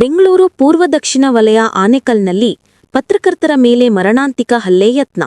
ಬೆಂಗಳೂರು ಪೂರ್ವ ದಕ್ಷಿಣ ವಲಯ ಆನೆಕಲ್ನಲ್ಲಿ ಪತ್ರಕರ್ತರ ಮೇಲೆ ಮರಣಾಂತಿಕ ಹಲ್ಲೆ ಯತ್ನ.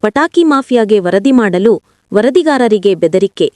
ಪಟಾಕಿ ಮಾಫಿಯಾಗೆ ವರದಿ ಮಾಡಲು ವರದಿಗಾರರಿಗೆ ಬೆದರಿಕೆ.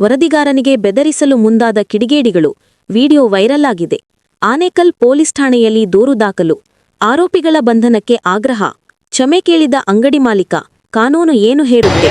ವರದಿಗಾರನಿಗೆ ಬೆದರಿಸಲು ಮುಂದಾದ ಕಿಡಿಗೇಡಿಗಳು ವಿಡಿಯೋ ವೈರಲ್ ಆಗಿದೆ. ಆನೇಕಲ್ ಪೊಲೀಸ್ ಠಾಣೆಯಲ್ಲಿ ದೂರು ದಾಖಲು. ಆರೋಪಿಗಳ ಬಂಧನಕ್ಕೆ ಆಗ್ರಹ. ಕ್ಷಮೆ ಕೇಳಿದ ಅಂಗಡಿ ಮಾಲೀಕ ಕಾನೂನು ಏನು ಹೇಳುತ್ತೆ?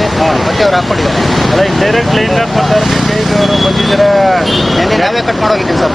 ನಾವೇ ಕಟ್ ಮಾಡೋಗಿದ್ದೀನಿ ಸರ್?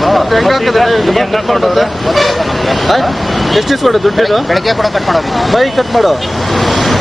ಎಷ್ಟು ಇಸ್ಕೊಡು ದುಡ್ಡಿದು? ಬೆಳಗ್ಗೆ ಕೂಡ ಕಟ್ ಮಾಡೋದು ಬೈ ಕಟ್ ಮಾಡು?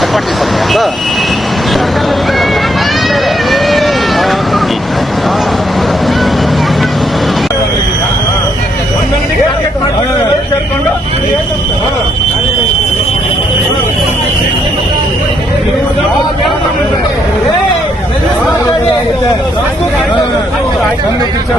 ಕಟ್ ಮಾಡ್ತೀನಿ ಸರ್ ಬಾ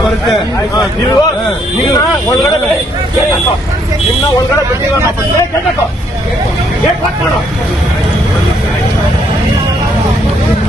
ಬರುತ್ತೆ. ಒಳಗಡೆ. ನಿಮ್ನ ಒಳಗಡೆ ಬಿಟ್ಟಿಲ್ಲ ನಾವು. ಏ, ಗೇಟ್ ಹಾಕೋ. ಗೇಟ್ ಲಾಕ್ ಮಾಡು.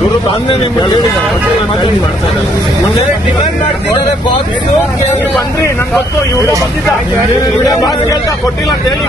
ಇವರು ತಂದೆ ನಿಮ್ಗೆ ನೀವು ಬಂದ್ರಿ ನನ್ಗೆ ಗೊತ್ತು ಇವ್ರು ಬಂದಿದ್ದ ಇವ್ರೇ ಮಾತು ಕೇಳ್ತಾ ಕೊಟ್ಟಿಲ್ಲ ಅಂತ ಹೇಳಿ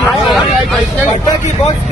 ಪಟಾಕಿ ಬಾಕ್ಸ್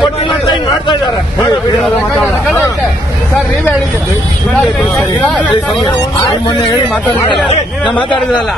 ಕೊಟ್ಟಿಲ್ಲ ಅಂತ ಹಿಂಗ್ ಮಾಡ್ತಾ ಇದ್ದಾರೆ ಸರ್ ನೀವೇ ಹೇಳಿದ್ದೀರಿ ಮೊನ್ನೆ ಹೇಳಿ ನಾ ಮಾತಾಡಿದ್ರಲ್ಲ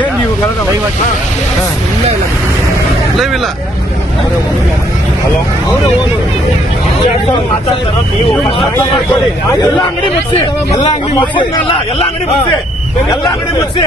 ಏನ್ ನೀವು ಲೈವ್ ಇಲ್ಲ ಲೈವ್ ನೀವು ಮಾತಾಡ್ಕೊಳ್ಳಿ. ಎಲ್ಲ ಅಂಗಡಿ ಮುಚ್ಚಿ ಎಲ್ಲ ಅಂಗಡಿ ಮುಚ್ಚಿ ಎಲ್ಲ ಎಲ್ಲ ಅಂಗಡಿ ಮುಚ್ಚಿ ಎಲ್ಲ ಅಂಗಡಿ ಮುಚ್ಚಿ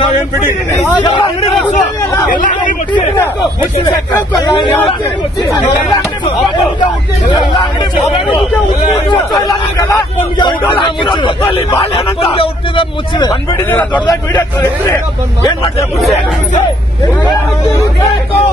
ನಾವೇನ್ ಬಿಡಿ ಎಲ್ಲ ಅಂಗಡಿ ಮುಚ್ಚು. ಎಲ್ಲ ಅಂಗಡಿ ಮುಚ್ಚಿ ಮುಚ್ಚಿ ಎಲ್ಲ ಅಂಗಡಿ ಮುಚ್ಚಿ. ಎಲ್ಲ ಅಂಗಡಿ ಮುಚ್ಚಿ. ಎಲ್ಲ ಅಂಗಡಿ ಮುಚ್ಚಿ. ಹುಟ್ಟಿದ ಮುಚ್ಚಿದೆ ಬಂದ್ಬಿಟ್ಟಿದ್ದೀರ ದೊಡ್ಡದಾಗಿ ವೀಡಿಯೋ ಎತ್ತಿ ಏನ್ ಮಾಡ್ತೀರಾ ಮುಚ್ಚಿ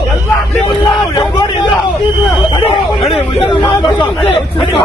ಎಲ್ಲ ಅಂಗಡಿ ಮುಚ್ಚು. ಹೆಂಗೋಡಿ ಇಲ್ಲ. ನಡಿ. ನಡಿ.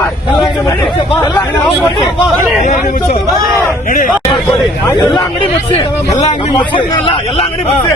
ನಡಿ. ಎಲ್ಲ ಅಂಗಡಿ ಮುಚ್ಚಿ. ಎಲ್ಲ ಅಂಗಡಿ ಮುಚ್ಚಿ ಎಲ್ಲ ಅಂಗಡಿ ಮುಚ್ಚಿ. ಎಲ್ಲ ಎಲ್ಲ ಅಂಗಡಿ ಮುಚ್ಚಿ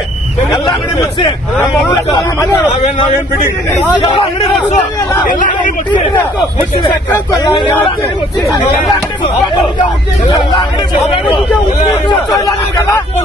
ಎಲ್ಲ ಅಂಗಡಿ ಮುಚ್ಚಿ. ನಾವೇನ್ ನಾವೇನ್ ಬಿಡಿ ಎಲ್ಲ ಅಂಗಡಿ ಮುಚ್ಚು. ಎಲ್ಲ ಅಂಗಡಿ ಮುಚ್ಚಿ ಮುಚ್ಚಿ ಎಲ್ಲ ಅಂಗಡಿ ಮುಚ್ಚಿ. ಎಲ್ಲ ಅಂಗಡಿ ಮುಚ್ಚು. ಎಲ್ಲ ಅಂಗಡಿ ಮುಚ್ಚು. ಎಲ್ಲ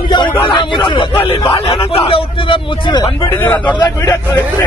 ಅಂಗಡಿಗೆಲ್ಲ ದೊಡ್ಡೋಳು ಹಾಕಿರೋದು ಗೊತ್ತಲ್ಲಿ ಬಾಳೆಹಣ್ಣಂತ. ಹುಟ್ಟಿದ ಮುಚ್ಚಿದೆ ಬಂದ್ಬಿಟ್ಟಿದ್ದೀರಾ ದೊಡ್ಡದಾಗಿ ವಿಡಿಯೋ ಎತ್ತಿ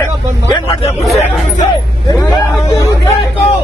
ಏನ್ ಮಾಡ್ತೀರಾ ಮುಚ್ಚಿ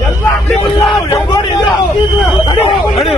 ಎಲ್ಲ ಅಂಗಡಿ ಮುಚ್ಚು. ಹೆಂಗೋಡಿ ಇಲ್ಲ. ನಡಿ. ನಡಿ.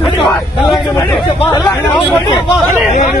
ನಡಿ. ನಡಿ. ನಡಿ. ಎಲ್ಲ ಅಂಗಡಿ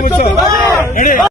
ಮುಚ್ಚು. ನಡಿ. ನಡಿ.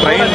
ಟ್ರೈನ್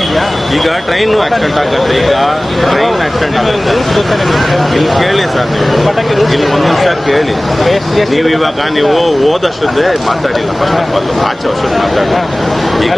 ಈಗ ಟ್ರೈನ್ ಆಕ್ಸಿಡೆಂಟ್ ಆಗುತ್ತೆ ಈಗ ಟ್ರೈನ್ ಆಕ್ಸಿಡೆಂಟ್ ಆಗುತ್ತೆ ಇಲ್ಲಿ ಕೇಳಿ ಸರ್ ನೀವು. ಇಲ್ಲಿ ಒಂದು ನಿಮಿಷ ಕೇಳಿ. ನೀವು ಇವಾಗ ನೀವು ಓದಷ್ಟದ್ದೇ ಮಾತಾಡಿಲ್ಲ. ಫಸ್ಟ್ ಆಫ್ ಆಲ್ ಆಚೆ ವರ್ಷದ ಮಾತಾಡಿ. ಈಗ.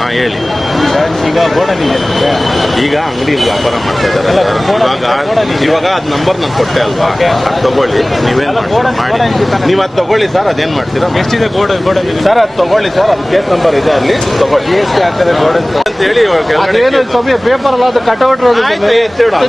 ಹಾಂ ಹೇಳಿ. ಈಗ ಈಗ ಅಂಗಡಿ ವ್ಯಾಪಾರ ಮಾಡ್ತಾ ಇದ್ದಾರೆ. ಇವಾಗ ಆ ಅದ್ ನಂಬರ್ ನಾನು ಕೊಟ್ಟೆ ಅಲ್ವಾ? ಅದು ತಗೊಳ್ಳಿ. ನೀವೇನ್ ಮಾಡಿ. ನೀವು ಅದು ತಗೊಳ್ಳಿ ಸರ್ ಅದೇನ್ ಮಾಡ್ತೀರಾ? ಎಷ್ಟಿದೆ ಗೋಡೆ ಬೋರ್ಡಲ್ಲಿ ಸರ್ ಅದು ತಗೊಳ್ಳಿ ಸರ್ ಅದು ಕೇಸ್ ನಂಬರ್ ಇದೆ ಅಲ್ಲಿ. ತಗೊಳ್ಳಿ. ಆಗ್ತದೆ ಬೋರ್ಡ್ ಅಂತ ಹೇಳಿ ಸ್ವಾಮಿ ಪೇಪರ್ ಅಲ್ಲ ಅದು ಕಟೌಟ್.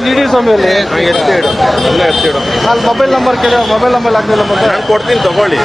ನೀಡಿ ಸ್ವಾಮಿ ಅಲ್ಲಿ. ಎತ್ತಿಡು ಎಲ್ಲ ಎತ್ತಿಡು ಅಲ್ಲಿ ಮೊಬೈಲ್ ನಂಬರ್ ಕೇಳಿ ಮೊಬೈಲ್ ನಂಬರ್ ಹಾಕಿಲ್ಲ ನಾನು ಕೊಡ್ತೀನಿ ತಗೊಳ್ಳಿ.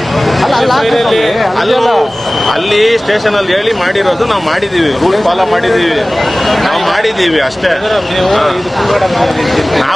ಅಲ್ಲ ಅಲ್ಲ ಸ್ಟೇಷನ್ ಅಲ್ಲಿ ಹೇಳಿ ಮಾಡಿರೋದು ನಾವು ಮಾಡಿದೀವಿ. ರೂಲ್ ಫಾಲೋ ಮಾಡಿದೀವಿ. ನಾವು ಮಾಡಿದೀವಿ ಅಷ್ಟೇ.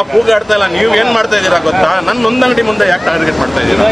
ನಾವು ಕೂಗಾಡ್ತಾ ಇಲ್ಲ ನೀವು ಏನ್ ಮಾಡ್ತಾ ಇದ್ದೀರಾ ಗೊತ್ತಾ? ನನ್ನ ಒಂದ್ ಅಂಗಡಿ ಮುಂದೆ ಯಾಕೆ ಟಾರ್ಗೆಟ್ ಮಾಡ್ತಾ ಇದೀರಾ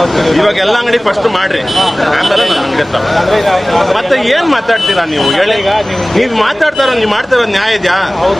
ಹೋಗ್ತೀವಿ. ಇವಾಗ ಎಲ್ಲ ಅಂಗಡಿ ಫಸ್ಟ್ ಮಾಡ್ರಿ. ಆಮೇಲೆ ನನ್ನ ಅಂಗಡಿ. ಮತ್ತೆ ಏನ್ ಮಾತಾಡ್ತೀರಾ ನೀವು? ಹೇಳಿ. ನೀವು ಮಾತಾಡ್ತಾರ ನೀವು ಮಾಡ್ತಾರ ನ್ಯಾಯ ಇದೆಯಾ?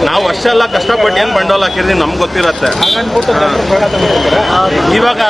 ನಾವು ವರ್ಷ ಎಲ್ಲ ಕಷ್ಟಪಟ್ಟು ಏನ್ ಬಂಡವಾಳ ಹಾಕಿರ್ತೀವಿ ನಮ್ಗೆ ಗೊತ್ತಿರತ್ತೆ. ಇವಾಗ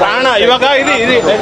ಪ್ರಾಣ ಇವಾಗ ಇದು ಇದು.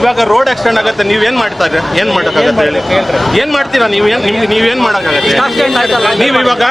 ಇವಾಗ ರೋಡ್ ಆಕ್ಸಿಡೆಂಟ್ ಆಗತ್ತೆ ನೀವೇನ್ ಮಾಡ್ತಾರೆ ಏನ್ ಮಾಡಕ್ಕಾಗತ್ತೆ ಹೇಳಿ? ಏನ್ ಮಾಡ್ತೀರಾ ನೀವ್ ಏನ್ ನಿಮ್ಗೆ ನೀವೇನ್ ಮಾಡಕ್ಕಾಗತ್ತೆ? ನೀವ್ ಇವಾಗ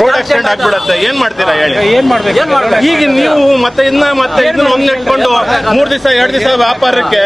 ರೋಡ್ ಆಕ್ಸಿಡೆಂಟ್ ಆಗ್ಬಿಡತ್ತೆ. ಏನ್ ಮಾಡ್ತೀರಾ ಹೇಳಿ? ಏನ್ ಮಾಡ್ಬೇಕು? ಈಗ ನೀವು ಮತ್ತೆ ಇನ್ನ ಮತ್ತೆ ಇದನ್ನ ಒಂದ್ ಇಟ್ಕೊಂಡು ಮೂರ್ ದಿವಸ ಎರಡ್ ದಿವಸ ವ್ಯಾಪಾರಕ್ಕೆ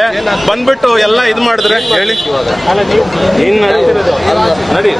ಬಂದ್ಬಿಟ್ಟು ಎಲ್ಲ ಇದು ಮಾಡಿದ್ರೆ ಹೇಳಿ. ಅಲ್ಲ ನೀವು ಏನ್ ನಡೀತಿರೋದು? ನಡಿ.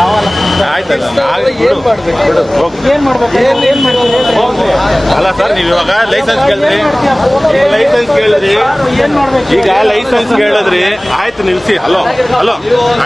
ನಾವಲ್ಲ. ಆಯ್ತಲ್ಲ ಆಯ್ತು, ಬಿಡು. ಬಿಡು, ಹೋಗು. ಏನ್ ಮಾಡ್ಬೇಕು? ಏನ್ ಮಾಡ್ಬೇಕು? ಅಲ್ಲ ಸರ್ ನೀವ್ ಇವಾಗ ಲೈಸೆನ್ಸ್ ಕೇಳಿದ್ರಿ. ಲೈಸೆನ್ಸ್ ಕೇಳಿದ್ರಿ. ಏನ್ ಮಾಡ್ಬೇಕು? ಈಗ ಲೈಸೆನ್ಸ್ ಕೇಳಿದ್ರಿ. ಆಯ್ತು ನಿಲ್ಸಿ ಹಲೋ ಹಲೋ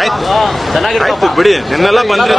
ಆಯ್ತು. ಆಯ್ತು ಬಿಡಿ. ನಿನ್ನೆಲ್ಲ ಬಂದ್ರಿ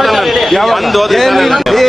ಬಂದು ಹೋದ್ರೆ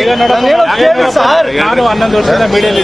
ಈಗ ನೋಡು, ನಾನು ಹನ್ನೊಂದು ವರ್ಷದಿಂದ ಮೀಡಿಯಲ್ಲಿ?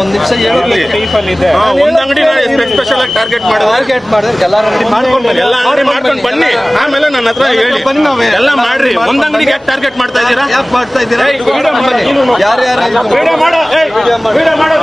ಒಂದ್ ನಿಮಿಷ ಇದೆ. ಒಂದ್ ಅಂಗಡಿ ಸ್ಪೆಷಲ್ ಆಗಿ ಟಾರ್ಗೆಟ್ ಮಾಡಿದ್ರೆ. ಟಾರ್ಗೆಟ್ ಮಾಡಿದ್ರೆ ಎಲ್ಲಾರ ಅಂಗಡಿ ಮಾಡ್ಕೊಂಡು ಎಲ್ಲ ಅಂಗಡಿ ಮಾಡ್ಕೊಂಡು ಬನ್ನಿ. ಆಮೇಲೆ ನನ್ನ ಹತ್ರ ಹೇಳಿ. ಬನ್ನಿ ನಾವೇ. ಎಲ್ಲ ಮಾಡ್ರಿ. ಒಂದ್ ಅಂಗಡಿಗೆ ಯಾಕೆ ಟಾರ್ಗೆಟ್ ಮಾಡ್ತಾ ಇದ್ದೀರಾ? ಯಾಕೆ ಮಾಡ್ತಾ ಇದ್ದೀರಾ? ಯಾರು ಯಾರು ವಿಡಿಯೋ ಮಾಡೋ. ವಿಡಿಯೋ ಮಾಡೋ.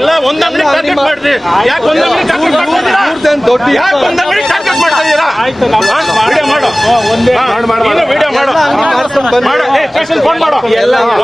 ಎಲ್ಲ ಒಂದ್ ಅಂಗಡಿ ಟಾರ್ಗೆಟ್ ಮಾಡ್ರಿ. ಯಾಕೆ ಒಂದ್ ಅಂಗಡಿ ಟಾರ್ಗೆಟ್ ಮಾಡ್ತಾ ಇದ್ದೀರಾ? ದೊಡ್ಡ ಯಾಕೆ ಒಂದ್ ಅಂಗಡಿ ಟಾರ್ಗೆಟ್ ಮಾಡ್ತಾ ಇದ್ದೀರಾ? ಆಯ್ತು ನಾವು ಮಾಡು ಒಂದೇ. ಹಾ, ನೀನು ವಿಡಿಯೋ ಮಾಡು. ಮಾಡ್ಕೊಂಡು ಬನ್ನಿ. ಮಾಡು ಸ್ಟೇಷನ್ ಫೋನ್ ಮಾಡು.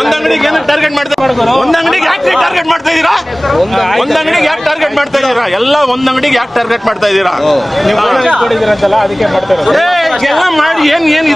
ಒಂದ್ ಅಂಗಡಿಗೆ ಏನಕ್ಕೆ ಟಾರ್ಗೆಟ್ ಮಾಡ್ತಾ ಒಂದ್ ಅಂಗಡಿಗೆ ಯಾಕೆ ಟಾರ್ಗೆಟ್ ಮಾಡ್ತಾ ಇದ್ದೀರಾ? ಒಂದ್ ಅಂಗಡಿಗೆ ಯಾಕೆ ಟಾರ್ಗೆಟ್ ಮಾಡ್ತಾ ಇದ್ದೀರಾ? ಎಲ್ಲ ಒಂದ್ ಅಂಗಡಿಗೆ ಯಾಕೆ ಟಾರ್ಗೆಟ್ ಮಾಡ್ತಾ ಇದ್ದೀರಾ? ಎಲ್ಲ ಮಾಡಿ ಏನ್ ಏನ್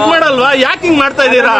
ಯಾಕೆ ಹಿಂಗ್ ಮಾಡ್ತಾ ಇದೀರಾ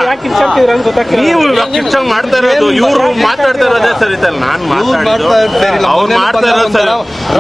ನೀವು ಮಾಡ್ತಾ ಇರೋದು ಇವ್ರು ಮಾತಾಡ್ತಾ ಇರೋದೇ ಸರಿ ಸರ್ ನಾನ್. ಅವ್ರು ಮಾಡ್ತಾ ಇರೋದು ಸರಿ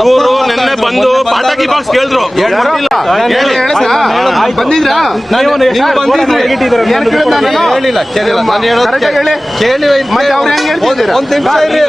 ಇವರು ನಿನ್ನೆ ಬಂದು ಪಾಠಕಿ ಪಟಾಕಿ ಬಾಕ್ಸ್ ಕೇಳಿದ್ರು. ಬಂದಿದ್ರಾ? ಹೇಳಿಲ್ಲ ಕೇಳಿಲ್ಲ ನಾನು ಹೇಳೋದು. ಕೇಳಿ ಒಂದ್ ನಿಮಿಷ ಇರಿ.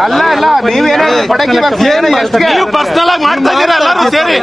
ಅಲ್ಲ ಅಲ್ಲ ನೀವೇನೇ ಪಟಾಕಿ ಬಾಕ್ಸ್ ಏನು ನೀವು ಪರ್ಸನಲ್ ಆಗಿ ಮಾಡ್ತಾ ಇದ್ದೀರಾ ಎಲ್ಲರೂ ಸೇರಿ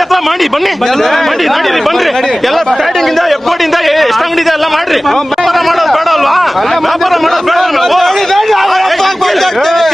ಹತ್ರ ಮಾಡಿ ಬನ್ನಿ ಬನ್ನಿ ನಡೀರಿ ಬನ್ರಿ ಎಲ್ಲ ಸ್ಟಾರ್ಟಿಂಗ್ ಇಂದ ಎಫ್ಕೋಡಿಂದ ಎಷ್ಟು ಅಂಗಡಿ ಇದೆ ಎಲ್ಲ ಮಾಡ್ರಿ ವ್ಯಾಪಾರ ಮಾಡೋದು ಬೇಡ ಅಲ್ವಾ ವ್ಯಾಪಾರ ಮಾಡೋದು ಬೇಡ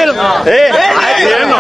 ಏನು?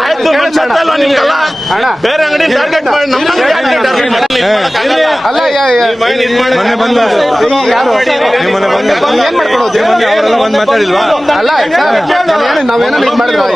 ಆಯ್ತು ಮನ್ಸತ್ತ ಅಲ್ವಾ ನಿಮ್ಗೆಲ್ಲ ಬೇರೆ ಅಂಗಡಿ ಟಾರ್ಗೆಟ್ ಮಾಡಿ ನಮ್ಮ ಟಾರ್ಗೆಟ್ ಮಾಡಿ ಅಲ್ಲ ಮಾಡಕ್ಕೆ ಯಾರು ಏನ್ ಮಾಡ್ಕೊಂಡು ಹೋದ್ರಿ? ಅವರೆಲ್ಲ ಬಂದು ಮಾತಾಡಿಲ್ವಾ ಅಲ್ಲ ಸರ್, ನಾವೇನು- ನಾವೇನೋ ಇದು ಮಾಡಿದ್ವಾ?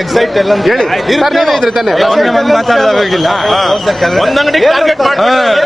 ಎಕ್ಸೈಟ್ ಎಲ್ಲ ಹೇಳಿ ಸರ್ ನೀವೇ ಇದ್ರಿ ತಾನೆ ಬಂದು ಮಾತಾಡೋವಾಗಿಲ್ಲ ಒಂದ್ ಅಂಗಡಿ ಟಾರ್ಗೆಟ್ ಮಾಡಿ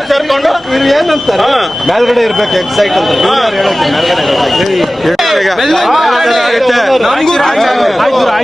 ಸೇರ್ಕೊಂಡು ಇವ್ರು ಏನಂತಾರೆ ಹಾ. ಮೇಲ್ಗಡೆ ಇರ್ಬೇಕು ಎಕ್ಸೈಟ್ ಅಂತ ಮೇಲ್ಗಡೆ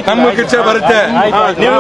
ನಮ್ಗೂ ಕಿಚ್ಚೆ ಬರುತ್ತೆ ನೀವು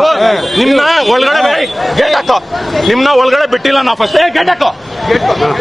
ನಿಮ್ನ ಒಳಗಡೆ ಗೇಟ್ ಹಾಕೋ. ನಿಮ್ನ ಒಳಗಡೆ ಬಿಟ್ಟಿಲ್ಲ ನಾ ಫಸ್ಟ್ ಗೇಟ್ ಹಾಕೋ.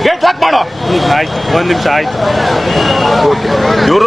ಗೇಟ್ ಲಾಕ್ ಮಾಡೋ. ಆಯ್ತು ಒಂದ್ ನಿಮಿಷ ಆಯ್ತು. ಇವರು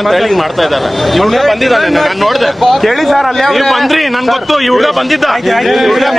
ಅಂತ ಹೇಳಿ ಹಿಂಗ್ ಮಾಡ್ತಾ ಇದ್ದಾರೆ. ಇವ್ನ ಬಂದಿದ್ದಾನೆ ನಾನು ನೋಡಿದೆ. ಕೇಳಿ ಸರ್ ಅಲ್ಲಿ ನೀವು ಬಂದ್ರಿ ನನ್ ಗೊತ್ತು ಇವ್ಳ ಬಂದಿದ್ದ.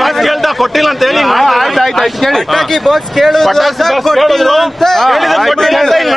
ಬಾಸ್ ಕೇಳ್ದ ಕೊಟ್ಟಿಲ್ಲ ಅಂತ ಹೇಳಿ ಆಯ್ತು ಆಯ್ತು ಕೇಳಿ ಪಟಾಕಿ ಕೊಟ್ಟಿಲ್ಲ ಕೊಟ್ಟಿಲ್ಲ ಅಂತ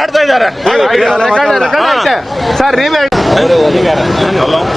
ಮಾಡ್ತಾ ಇದ್ದಾರೆ. ಸರ್ ನೀವೇ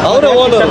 ಅವ್ರು ಓನರ್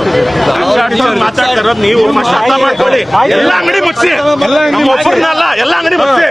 ಮಾತಾಡ್ತಾ ಇರೋದು ನೀವು ಅರ್ಥ ಮಾಡ್ಕೊಳ್ಳಿ ಎಲ್ಲ ಅಂಗಡಿ ಮುಚ್ಚಿ ಒಬ್ಬರನ್ನಲ್ಲ ಎಲ್ಲ ಅಂಗಡಿ ಮುಚ್ಚಿ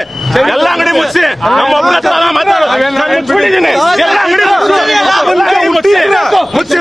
ಎಲ್ಲ ಅಂಗಡಿ ಮುಚ್ಚಿ ನಮ್ಮ ಒಬ್ಬರ ಹತ್ರ ನಾನು ಮುಚ್ಚಿಬಿಟ್ಟಿದ್ದೀನಿ ಎಲ್ಲ ಅಂಗಡಿ ಮುಚ್ಚಿ ಮುಚ್ಚಿ ಮುಚ್ಚಿ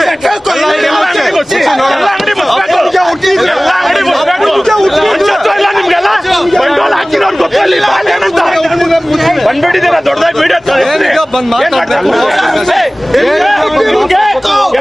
ಎಲ್ಲ ಅಂಗಡಿ ಮುಚ್ಚಿ ಎಲ್ಲ ಅಂಗಡಿ ಮುಚ್ಚಬೇಕು ಎಲ್ಲ ಅಂಗಡಿ ಮುಚ್ಚಬೇಕು ಅನ್ಸತ್ವ ಇಲ್ಲ ನಿಮ್ಗೆಲ್ಲ ಬಂಡವಾಳ ಹಾಕಿರೋರು ಗೊತ್ತಿಲ್ಲ ಏನಂತ ಬಂದ್ಬಿಟ್ಟಿದ್ದೀರಾ ದೊಡ್ಡದಾಗಿ ಮಾತಾಡ್ಬೇಕು?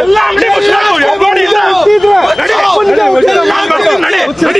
ಎಲ್ಲ ಅಂಗಡಿ ಮುಚ್ಚಬೇಕು ಎಲ್ಗೋಡಿ ಇಲ್ಲ ನಡಿ. ನಾನ್ ಬರ್ತೀನಿ, ನಡಿ. ನಡಿ ಬಾ. ಮುಚ್ಚು, ನಡಿ.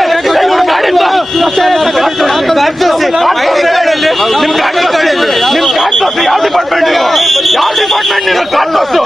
ಯಾವ ಡಿಪಾರ್ಟ್ಮೆಂಟ್ ನೀವು ಯಾವ ಡಿಪಾರ್ಟ್ಮೆಂಟ್ ನೀವು ಕಾರ್ಡ್ ತೋರ್ಸು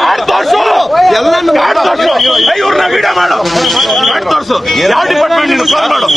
ಕಾರ್ಡ್ ತೋರ್ಸು ಎಲ್ಲಾನು ಕಾರ್ಡ್ ತೋರ್ಸು ಏಯ್, ಇವ್ರನ್ನ ವಿಡಿಯೋ ಮಾಡು ಕಾರ್ಡ್ ತೋರ್ಸು ಯಾವ ಡಿಪಾರ್ಟ್ಮೆಂಟ್ ನೀನು ಕಾಲ್ ಮಾಡು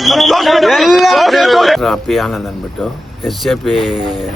ತೋರ್ಸು. ಪಿ ಆನಂದ್ ಅಂದ್ಬಿಟ್ಟು ಎಸ್ ಜೆ ಪಿ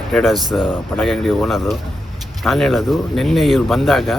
ಟ್ರೇಡರ್ಸ್ ಪಟಾಕಿ ಅಂಗಡಿ ಓನರು ನಾನು ಹೇಳೋದು ನಿನ್ನೆ ಇವ್ರು ಬಂದಾಗ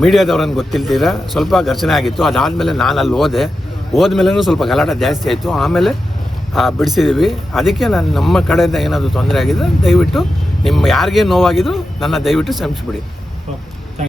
ಮೀಡಿಯಾದವ್ರನ್ನ ಗೊತ್ತಿಲ್ದಿರ ಸ್ವಲ್ಪ ಘರ್ಷಣೆ ಆಗಿತ್ತು ಅದಾದಮೇಲೆ ನಾನು ಅಲ್ಲಿ ಹೋದೆ ಹೋದ್ಮೇಲೆ ಸ್ವಲ್ಪ ಗಲಾಟೆ ಜಾಸ್ತಿ ಆಯಿತು ಆಮೇಲೆ ಬಿಡಿಸಿದ್ದೀವಿ. ಅದಕ್ಕೆ ನಾನು ನಮ್ಮ ಕಡೆಯಿಂದ ಏನಾದರೂ ತೊಂದರೆ ಆಗಿದ್ದರೆ ದಯವಿಟ್ಟು ನಿಮ್ಮ ಯಾರಿಗೆ ನೋವಾಗಿದ್ರು ನನ್ನ ದಯವಿಟ್ಟು ಕ್ಷಮಿಸ್ಬಿಡಿ.